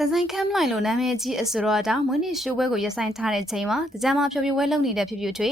ဆန်ဆိုင်ခမ်းလိုက်လို့နာမည်ကြီးအစရောတောင်မွေးနေ့ရှိုးပွဲကိုရဆိုင်ထားတဲ့ချိန်မှာတကြမှာဖြိုဖြိုဝဲလုပ်နေတဲ့ဖြစ်ဖြစ်ထွေ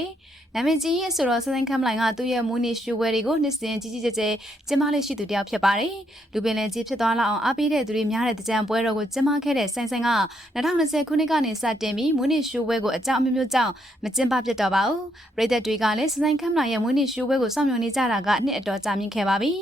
နာမည်ကြီးအစရောဆန်ဆိုင်ခမ်းလိုက်ကသူ့ရဲ့မွေးနေ့ရှိုးပွဲတွေကိုနှစ်စဉ်ကြီးကြီးကျယ်ကျယ်ကျင်းပလေးရှိသူတယောက်ဖြစ်ပါတယ်လူပင်လည်းကြီးဖြစ်သွားလောက်အောင်အားပေးတဲ့သူတွေများတဲ့တကြံပွဲတော်ကိုကျင်းပခဲ့တဲ့ဆန်ဆိုင်က2020ခုနှစ်ကနေစတင်ပြီးမွေးနေ့ရှိုးပွဲကိုအကြောင်းအမျိုးမျိုးကြောင့်မကျင်းပဖြစ်တော့ပါဘူးပြည်သက်တွေကလည်းဆန်ဆိုင်ခမ်းလိုက်ရဲ့မွေးနေ့ရှိုးပွဲကိုစောင့်မျှော်နေကြတာကနှစ်အတော်ကြာမြင့်ခဲ့ပါပြီ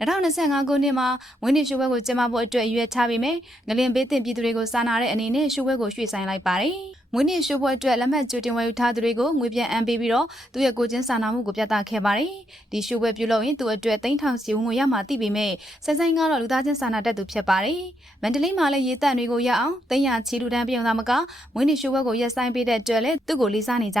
2025ခုနှစ်မှာမွေးနေ့ရှိုးပွဲကိုကျင်းပဖို့အတွက်ရွေးထားပြီးမယ်ငလင်ဘေးတင်ပြည်သူတွေကိုစာနာတဲ့အနေနဲ့ရှိုးပွဲကိုရွှေ့ဆိုင်းလိုက်ပါတယ်။ မွေးနေ့ရှိုးပွဲအတွက်လက်မှတ်ကြိုတင်ဝယ်ယူထားသူတွေကိုငွေပြန်အမ်းပေးပြီးတော့သူ့ရဲ့ကိုချင်းစာနာမှုကိုပြသခဲ့ပါတယ်။ဒီရှိုးပွဲပြုလုပ်ရင်သူ့အတွက်တိန်းထောင်စီဝင်ငွေရမှာသိပေမဲ့စဆိုင်ကတော့လူသားချင်းစာနာတတ်သူဖြစ်ပါတယ်။မန္တလေးမှာလည်းရေတပ်တွေကိုရအောင်တိန်းရချီလူတန်းပြုံသားမကမွေးနေ့ရှိုးပွဲကိုရက်ဆိုင်ပေးတဲ့အတွက်လည်းသူ့ကိုလေးစားနေကြ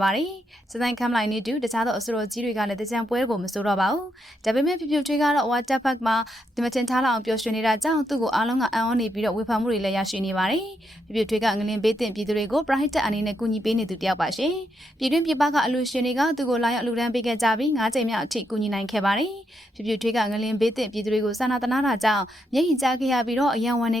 ပါတယ်။စဆိုင်ခမ်လိုက်နေတူတခြားသောအစိုးရကြီးတွေကလည်းတကြံပွဲကိုမစိုးတော့ပါဘူး။ဒါပေမဲ့ဖြူဖြူထွေးကတော့ဝါတက်ဖက်မှာဒီမတင်ထားလောက်အောင်ပျော်ရွှင်နေတာကြောင့်သူ့ကိုအားလုံးကအံ့ဩနေပြီးတော့ဝေဖန်မှုတွေလည်းရရှိနေပါတယ်။ဖြူဖြူထွေးကငလင်ပေးတင်ပြည်သူတွေကိုပရိုက်တက်အနေနဲ့ကူညီပေးနေသူတယောက်ပါရှင်။ပြည်တွင်းပြည်ပကအလူရှင်တွေကသူ့ကိုလာရောက်အလူတန်းပေးခဲ့ကြပြီး၅ချိန်မြောက်အထိကူညီနိုင်ခဲ့ပါတယ်။ဖြူဖြူထွေးကငလင်ပေးတင်ပြည်သူတွေကိုစာနာတနာတာကြောင့်မျက်ရည်ကျခဲ့ရပြီးတော့အယံဝမ်းနေ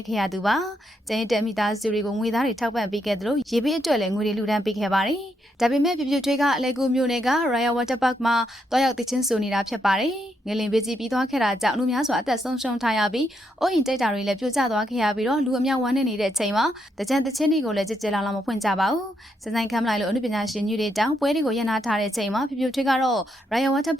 ခဲ့ရသူပါ။ကျင်းတဲ့မိသားစုတွေကိုငွေသားတွေထောက်ပံ့ပေးခဲ့တယ်လို့ရေပေးအတွက်လည်းငွေတွေလူတန်းပေးခဲ့ပါတယ်။ဒါပေမဲ့ဖြူဖြူထွေးကအလဲကူမျိုးတွေက Royal Water Park မှာတွားရောက်တချင်းဆိုနေတာဖြစ်ပါတယ်။ငလင်ပေးကြီးပြီးသွားခဲ့တာကြောင့်လူများစွာအသက်ဆုံးရှုံးထားရပြီးအိုးအိမ်တိုက်တာတွေလည်းပြိုကျသွားခဲ့ရပြီးတော့လူအများဝမ်းနေနေတဲ့အချိန်မှာတကြံတချင်းတွေကိုလည်းကြကြလာလာမဖွင့်ကြပါဘူး။စဆိုင်ခမ်းလိုက်လို့အနုပညာရှင်ကြီးတွေတောင်ပွဲတွေကိုရန်နာထားတဲ့ချိန်မှာဖြူဖြူထွေးကတော့ Royal Water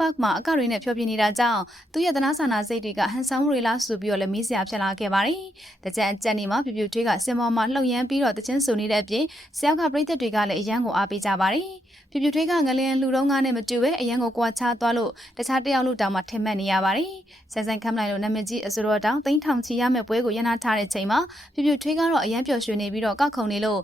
Park မှာအကတွေနဲ့ဖျော်ဖြေနေတာကြောင့်သူ့ရဲ့သနာဆန္ဒစိတ်တွေကဟန်ဆောင်မှုတွေလားဆိုပြီးတော့လည်းမေးစရာဖြစ်လာခဲ့ပါတယ်။တကြံအကြက်နေမှာဖြူဖြူထွေးကစင်မောမှာလှုပ်ရမ်းပြီးတော့တချင်းဆိုနေတဲ့အပြင်ဆရာကပရိသတ်တွေကလည်းအရန်ကိုအားပေးကြပါတယ်။ဖြူဖြူထွေးကငလင်လူတုံးကားနဲ့မတူပဲအရန်ကိုကွာခြားသွားလို့တခြားတယောက်လို့တောင်မှထင်မှတ်နေရပါတယ်။ဆန်ဆန်ခမ်းလိုက်လို့နာမည်ကြီးအစိုးရတောင်သိန်းထောင်ချီရမဲ့ပွဲကိုရန်နာထားတဲ့ချိန်မှာဖြူဖြူထွေးကတော့အရန်ပျော်ရွှင်နေပြီးတော့ကောက်ခုံနေလို့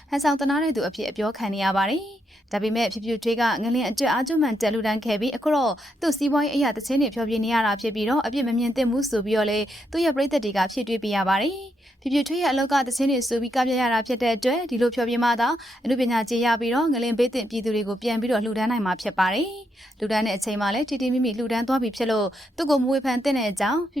ဟန်ဆောင်တနာတဲ့သူအဖြစ်အပြောခံနေရပါတယ်။ဒါပေမဲ့ဖြူဖြူထွေးကငလင်အတွက်အားကျမှန်တက်လူတန်းခဲ့ပြီးအခုတော့သူ့စီးပွားရေးအရာတချင်းတွေဖျော်ဖြေနေရတာဖြစ်ပြီးတော့အပြစ်မမြင်သင့်ဘူးဆိုပြီးတော့လေသူ့ရဲ့ပြည်သက်တွေကဖြည့်တွေးပေးရပါတယ်။ဖြူဖြူထွေးရဲ့အလောက်ကတချင်းတွေဆိုပြီးကပြရတာဖြစ်တဲ့အတွက်ဒီလိုဖျော်ဖြေမှသာအမှုပညာကျေရပြီးတော့ငလင်ဘေးတင်ပြည်သူတွေကိုပြန်ပြီးတော့လှူဒန်းနိုင်မှာဖြစ်ပါတယ်။လှူဒန်းတဲ့အချိန်မှာလည်းတီတီမိမိလှူဒန်းသွားပြီဖြစ်လို့သူ့ကိုမဝေဖန်တဲ့အကြောင်းဖြူ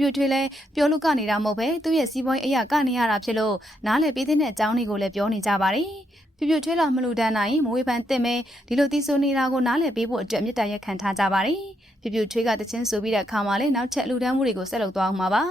ဖြူထွေးလည်းပြောလို့ကနေတာမဟုတ်ပဲသူ့ရဲ့စီးပွားရေးအရာကနေရတာဖြစ်လို့နားလည်ပေးတဲ့အကြောင်းတွေကိုလည်းပြောနေကြပါတယ်။ပြပြထွေးလာမလူတန်းနိုင်မဝေဖန်တင်မဲဒီလိုတီးဆိုနေတာကိုနားလည်ပေးဖို့အတွက်မြစ်တာရက်ခံထားကြပါတယ်ပြပြထွေးကတချင်းဆိုပြီးတဲ့အခါမှာလည်းနောက်ထပ်လူတန်းမှုတွေကိုဆက်လုပ်သွားအောင်ပါပါ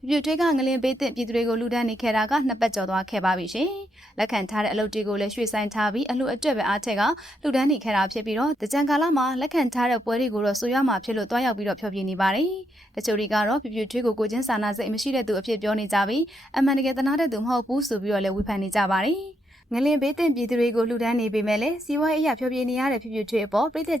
ပြပြထွေးကငလင်ပေးတဲ့ပြည်သူတွေကိုလူတန်းနေခဲ့တာကနှစ်ပတ်ကျော်သွားခဲ့ပါပြီရှင်လက်ခံထားတဲ့အလုပ်တွေကိုလည်းရွှေ့ဆိုင်ထားပြီးအလှအတွက်ပဲအားထက်ကလူတန်းနေခဲ့တာဖြစ်ပြီးတော့တကြံကာလမှာလက်ခံထားတဲ့ပွဲတွေကိုတော့ဆိုရမှာဖြစ်လို့တွားရောက်ပြီးတော့ဖျော်ဖြေနေပါတယ်တချို့တွေကတော့ပြပြထွေးကိုကိုချင်းစာနာစိတ်မရှိတဲ့သူအဖြစ်ပြောနေကြပြီးအမှန်တကယ်သနာတဲ့သူမဟုတ်ဘူးဆိုပြီးတော့လည်းဝေဖန်နေကြပါတယ် ငလင်ဘေးတင်ပြည်သူတွေကိုလှူဒန်းနေပေမဲ့လည်းစီးပွားရေးအရာဖြောပြနေရတဲ့ဖြစ်ဖြစ်ထွေးအပေါ်ပြည်သက်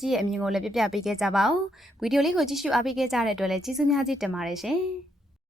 ကြီးရဲ့အမြင်ကိုလည်းပြပြပေးခဲ့ကြပါဦးဗီဒီယိုလေးကိုကြည့်ရှုအားပေးခဲ့ကြတဲ့အတွက်လည်းကျေးဇူးများကြီးတင်ပါတယ်ရှင်